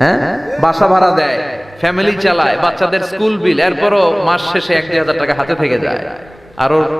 হ্যাঁ? বাসা ভাড়া দেয় ফ্যামিলি চালায়, বাচ্চাদের স্কুল বিল এরপরও মাস শেষে এক হাজার টাকা হাতে থেকে যায়।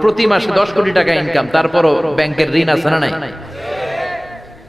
প্রতি মাসে দশ কোটি টাকা ইনকাম তারপরও ব্যাংকের ঋণ আছে না নাই?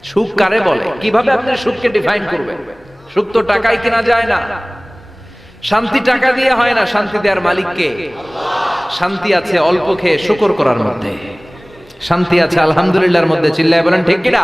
সুখ কারে বলে? কীভাবে আপনি সুখকে ডিফাইন করবেন? সুখ তো টাকায় কেনা যায় না। শান্তি টাকা দিয়ে হয় না শান্তি দেওয়ার মালিককে। শান্তি আছে অল্প খেয়ে শুকর করার মধ্যে। শান্তি আছে আলহামদুলিল্লাহর মধ্যে। চিল্লায় বলেন, ঠিক কিনা?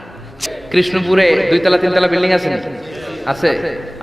কৃষ্ণপুরে দুইতলা, তিনতলা বিল্ডিং আছে? আছে।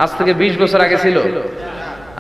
আজ থেকে বিশ বছর আগে ছিল।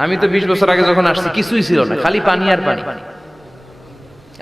আমি তো বিশ বছর আগে যখন আসছি, কিছুই ছিল না, খালি পানি আর পানি।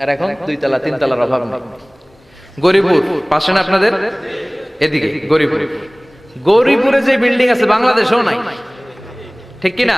আর এখন দুইতলা, তিনতলার অভাব নেই। গরিপুর পাশে না আপনাদের? এদিকে গরিপুর গৌরীপুরে যে বিল্ডিং আছে, বাংলাদেশেও নাই। ঠিক কি না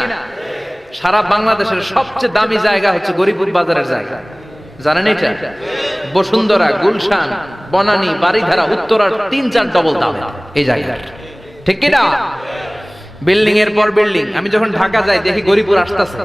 সারা বাংলাদেশের সবচেয়ে দামি জায়গা হচ্ছে গরিপুর বাজারের জায়গা। জানেন এটা? বসুন্ধরা, গুলশান, বনানী বাড়িধারা উত্তরার তিন চার ডবল দাম এই জায়গা ঠিক কি না? বিল্ডিং এর পর বিল্ডিং আমি যখন ঢাকা যাই, দেখি গরিপুর আসতেছে।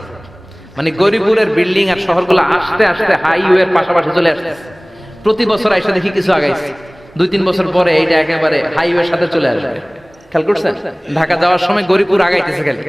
মানে গরিপুরের বিল্ডিং আর শহরগুলো আসতে আসতে হাইওয়ের পাশাপাশি চলে আসছে। প্রতি বছর এসে দেখি কিছু আগাইছে। দুই তিন বছর পরে এইটা একেবারে হাইওয়ের সাথে চলে আসবে। খেয়াল করছেন? ঢাকা যাওয়ার সময় গরিপুর আগাইতেছে খালি।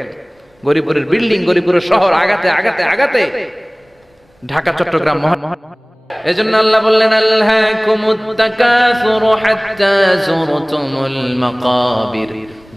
গরিপুরের বিল্ডিং গরিপুরের শহর আগাতে আগাতে আগাতে ঢাকা, চট্টগ্রাম, মহা এজন্য আল্লাহ বললেন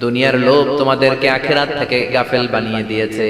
দুনিয়ার লোভ তোমাদেরকে আখেরাত থেকে গাফেল বানিয়ে দিয়েছে।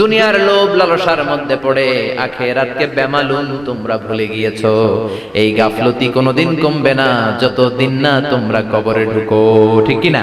দুনিয়ার লোভ লালসার মধ্যে পড়ে আখেরাতকে বেমালুম তোমরা ভুলে গিয়েছো। এই গাফলতি কোনোদিন কমবে না, যতদিন না তোমরা কবরে ঢুকো। ঠিক কি না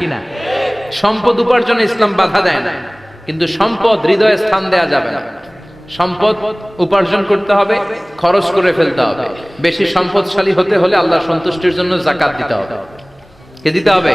সম্পদ উপার্জনে ইসলাম বাধা দেয় না, কিন্তু সম্পদ হৃদয়ে স্থান দেয়া যাবে না। সম্পদ উপার্জন করতে হবে, খরচ করে ফেলতে হবে। বেশি সম্পদশালী হতে হলে আল্লাহ সন্তুষ্টির জন্য জাকাত দিতে হবে। কে দিতে হবে?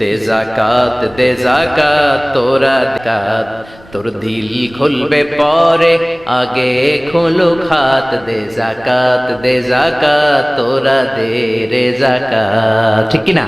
দে জাকাত দে জাকাত তোরা জাকাত তোর দিল খুলবে পরে, আগে খোলো খাত। দে জাকাত দে জাকাত তোরা দে রে জাকাত ঠিক কি না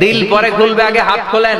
দিল পরে খুলবে, আগে হাত খোলেন।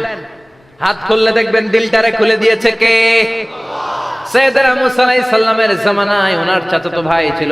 হাত খুললে দেখবেন দিলটারে খুলে দিয়েছে কে?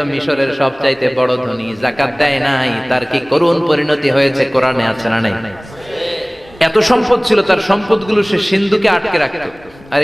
মিশরের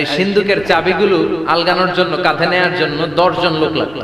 সিন্ধুকের চাবিগুলো আলগানোর জন্য, কাঁধে নেওয়ার জন্য দশজন লোক লাগল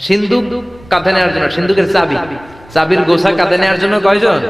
সিন্ধুক কাঁধে নেওয়ার জন্য, সিন্ধুকের চাবি। চাবির গোসা কাঁধে নেওয়ার জন্য কয়জন?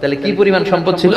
তাহলে কি পরিমাণ সম্পদ ছিল?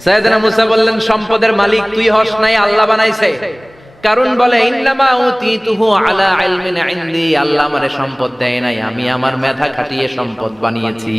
সাইয়েদনা মুসা বললেন, সম্পদের মালিক তুই হস নাই, আল্লাহ বানাইছে। কারণ বলে ইন্নামা উতিতুহু আলা ইলমিন ইনদি। আল্লাহ আমারে সম্পদ দেয় নাই আমি আমার মেধা খাটিয়ে সম্পদ বানিয়েছি।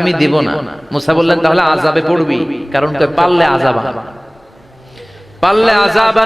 আমি দিব না। মুসা বললেন তাহলে আযাবে পড়বি। কারণ কই পারলে আযাব পারলে আযাব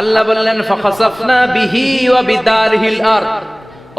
আল্লাহ বললেন ফাখাসাফনা বিহি ওয়া বিদারহিল আরদ।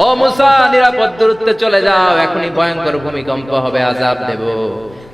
ও মুসা নিরাপদ দূরত্বে চলে যাও। এখনই ভয়ঙ্কর ভূমিকম্প হবে আযাব দেব।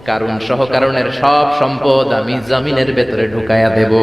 কারণ সহ কারণের সব সম্পদ আমি জমিনের ভেতরে ঢুকায়া দেব।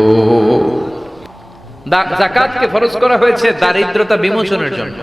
জাকাতকে ফরজ করা হয়েছে দারিদ্রতা বিমোচনের জন্য।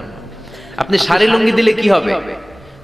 আপনি শাড়ি লুঙ্গি দিলে কি হবে?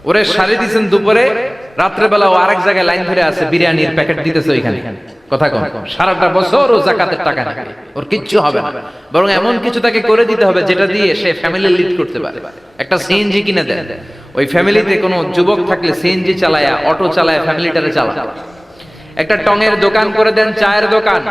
ওরে শাড়ি দিছেন দুপুরে রাত্রে বেলা ও আরেক জায়গায় লাইন ধরে আছে, বিরিয়ানির প্যাকেট দিতেছে ওইখানে। কথা কম সারাটা বছর ও জাকাতের টাকা নেবে ওর কিচ্ছু হবে না। বরং এমন কিছু তাকে করে দিতে হবে যেটা দিয়ে সে ফ্যামিলি লিড করতে পারে। একটা সিএনজি কিনে দেন ওই ফ্যামিলিতে কোনো যুবক থাকলে সিএনজি চালায়া অটো চালায়া, ফ্যামিলিটারে চালা একটা টঙের দোকান করে দেন, চায়ের দোকান।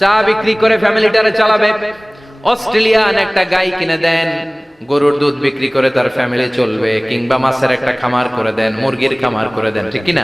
চা বিক্রি করে ফ্যামিলিটারে চালাবে। অস্ট্রেলিয়ান একটা গাই কিনে দেন, গরুর দুধ বিক্রি করে তার ফ্যামিলি চলবে, কিংবা মাছের একটা খামার করে দেন, মুরগির খামার করে দেন, ঠিক কিনা?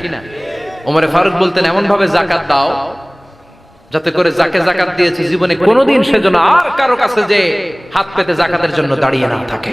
ওমরে ফারুক বলতেন এমন ভাবে জাকাত দাও, যাতে করে যাকে জাকাত দিয়েছে জীবনে কোনোদিন সেজন্য আর কারও কাছে যে হাত পেতে জাকাতের জন্য দাঁড়িয়ে না থাকে।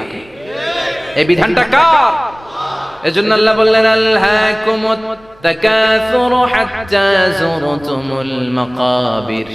এই বিধানটা কার? এজন্য আল্লাহ বললেন আল্লাহকুমুত তাকাসুরু হাত্তা যুরতুমুল মাকাবির।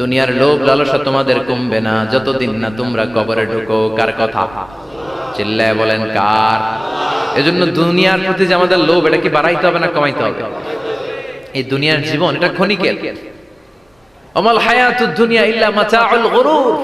দুনিয়ার লোভ লালসা তোমাদের কমবে না, যতদিন না তোমরা কবরে ঢুকো। কার কথা? চিল্লায় বলেন, কার? এজন্য দুনিয়ার প্রতি যে আমাদের লোভ, এটা কি বাড়াইতে হবে না কমাইতে হবে? এই দুনিয়ার জীবন, এটা ক্ষণিকের। অমল হায়াতুদ দুনিয়া ইল্লা মাতাউল গুরুর।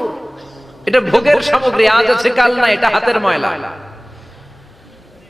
এটা ভোগের সামগ্রী, আজ আছে কাল না এটা হাতের ময়লা।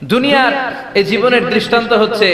দুনিয়ার এই জীবনের দৃষ্টান্ত হচ্ছে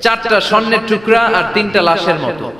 চারটা স্বর্ণের টুকরা আর তিনটা লাশের মতো।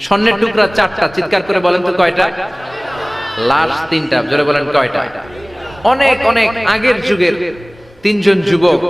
স্বর্ণের টুকরা চারটা, চিৎকার করে বলেন তো কয়টা? লাশ তিনটা, জোরে বলেন কয়টা? অনেক অনেক আগের যুগের তিনজন যুবক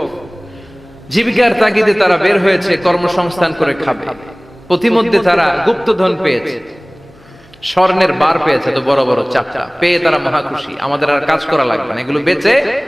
জীবিকার তাগিদে তারা বের হয়েছে, কর্মসংস্থান করে খাবে। প্রতিমধ্যে তারা গুপ্তধন পেয়েছে। স্বর্ণের বার পেয়েছে তো বড় বড় চারটা পেয়ে তারা মহা খুশি। আমাদের আর কাজ করা লাগবে না। এগুলো বেচে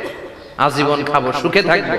আজীবন খাব, সুখে থাকব।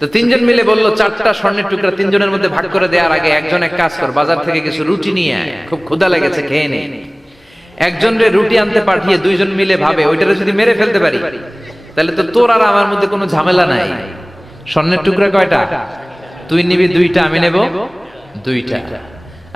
তো তিনজন মিলে বলল, চারটা স্বর্ণের টুকরা তিনজনের মধ্যে ভাগ করে দেওয়ার আগে একজন এক কাজ কর, বাজার থেকে কিছু রুটি নিয়ে আয়, খুব ক্ষুধা লেগেছে, খেয়ে নে। একজন রে রুটি আনতে পাঠিয়ে দুইজন মিলে ভাবে, ওইটারে যদি মেরে ফেলতে পারি, তাহলে তো তোর আর আমার মধ্যে কোনো ঝামেলা নাই। স্বর্ণের টুকরা কয়টা? তুই নিবি দুইটা, আমি নেব দুইটা।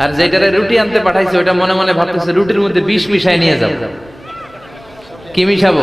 আর যেটারে রুটি আনতে পাঠাইছে, ওইটা মনে মনে ভাবতেছে, রুটির মধ্যে বিষ মিশায় নিয়ে যাব। কি মিশাবো?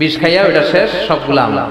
বিষ খাইয়া ওটা শেষ, সবগুলো আমরা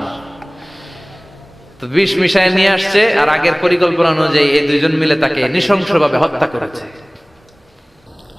তো বিষ মিশায় নিয়ে আসছে, আর আগের পরিকল্পনা অনুযায়ী এই দুইজন মিলে তাকে নৃশংসভাবে হত্যা করেছে।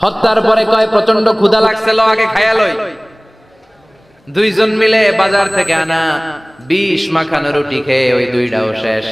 হত্যার পরে কয় প্রচণ্ড ক্ষুধা লাগছে আগে খায়া লই। দুইজন মিলে বাজার থেকে আনা বিষ মাখানো রুটি খেয়ে ওই দুইটাও শেষ।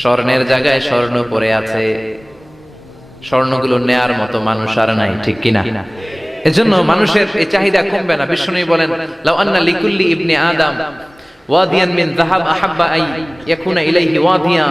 স্বর্ণের জায়গায় স্বর্ণ পড়ে আছে। স্বর্ণগুলো নেয়ার মতো মানুষ আর নাই, ঠিক কিনা? এজন্য মানুষের এই চাহিদা কমবে না। বিষ্ণু বলেন, লাউ আন্না লিকুল্লি ইবনে আদম ওয়াদিয়ান মিন যাহাব আহাব্বা আই ইলাইহি ওয়াদিয়া।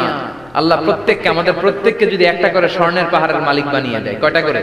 আল্লাহ প্রত্যেককে, আমাদের প্রত্যেককে যদি একটা করে স্বর্ণের পাহাড়ের মালিক বানিয়ে দেয়, কয়টা করে?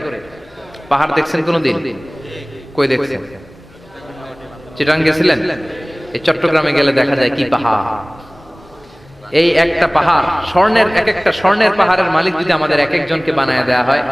পাহাড় দেখছেন কোনোদিন? কই দেখছেন? চিটাং গেছিলেন? এই চট্টগ্রামে গেলে দেখা যায় কি পাহাড়? এই একটা পাহাড়, স্বর্ণের এক একটা স্বর্ণের পাহাড়ের মালিক যদি আমাদের এক একজনকে বানায় দেয়া হয়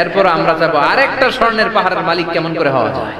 এরপর আমরা যাব আরেকটা স্বর্ণের পাহাড়ের মালিক কেমন করে হওয়া যায়?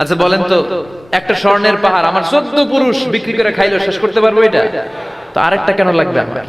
আচ্ছা বলেন তো, একটা স্বর্ণের পাহাড় আমার চোদ্দ পুরুষ বিক্রি করে খাইলো, শেষ করতে পারব এটা? তো আরেকটা কেন লাগবে আমার?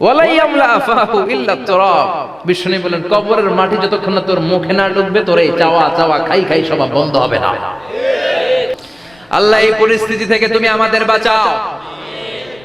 ওয়ালাই আমলা আফাহু ইল্লা তুরাব। বিষ্ণু বলেন, কবরের মাটি যতক্ষণ না তোর মুখে না ঢুকবে, তোর এই চাওয়া চাওয়া, খাই খাই সব বন্ধ হবে না। আল্লাহ, এই পরিস্থিতি থেকে তুমি আমাদের বাঁচাও।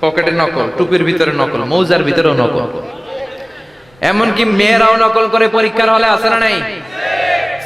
পকেটে নকল, টুপির ভিতরে নকল, মৌজার ভিতরেও নকল। এমনকি মেয়েরাও নকল করে পরীক্ষার হলে আসে না নাই?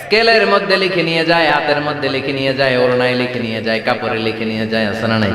স্কেলের মধ্যে লিখে নিয়ে যায়, হাতের মধ্যে লিখে নিয়ে যায়, ওড়নায় লিখে নিয়ে যায়, কাপড়ে লিখে নিয়ে যায়, আসে না নাই?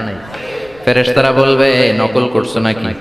ফেরেশতারা বলবে, নকল করছ নাকি?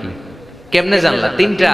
কেমনে জানলা? তিনটা।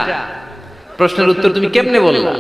প্রশ্নের উত্তর তুমি কেমনে বললা?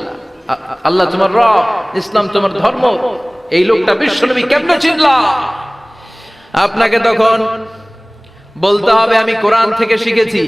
আল্লাহ তোমার রব, ইসলাম তোমার ধর্ম। এই লোকটা বিশ্বনবী কেমনে চিনলা? আপনাকে তখন বলতে হবে আমি কোরআন থেকে শিখেছি।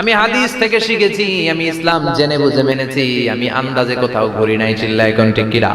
আমি হাদিস থেকে শিখেছি আমি ইসলাম জেনে বুঝে মেনেছি আমি আন্দাজে কোথাও ঘুরি নাই চিল্লা এখন ঠিক কিরা।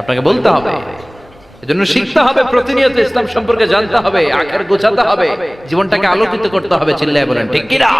আপনাকে বলতে হবে। এজন্য শিখতে হবে প্রতিনিয়ত ইসলাম সম্পর্কে জানতে হবে আখের গোছাতে হবে জীবনটাকে আলোকিত করতে হবে চিল্লায় বলেন ঠিক কিরা?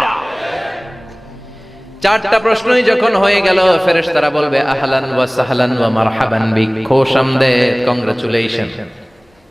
চারটা প্রশ্নই যখন হয়ে গেল ফেরেশতারা বলবে আহলান ওয়া সাহলান ওয়া মারহাবান বিক। খোশামদেদ কংগ্রাচুলেশন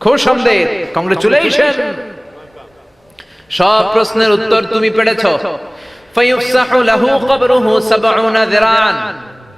খোশামদেদ কংগ্রাচুলেশন সব প্রশ্নের উত্তর তুমি পেরেছ। ফায়ুফসাহু লাহু কবরুহু 70 যিরান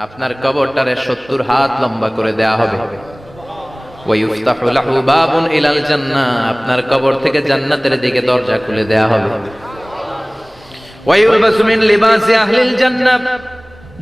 আপনার কবরটারে 70 হাত লম্বা করে দেয়া হবে। আপনার কবর থেকে জান্নাতের দিকে দরজা খুলে দেয়া হবে।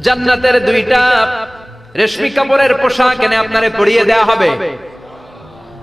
জান্নাতের দুইটা রেশমি কাপড়ের পোশাক এনে আপনারে পরিয়ে দেয়া হবে।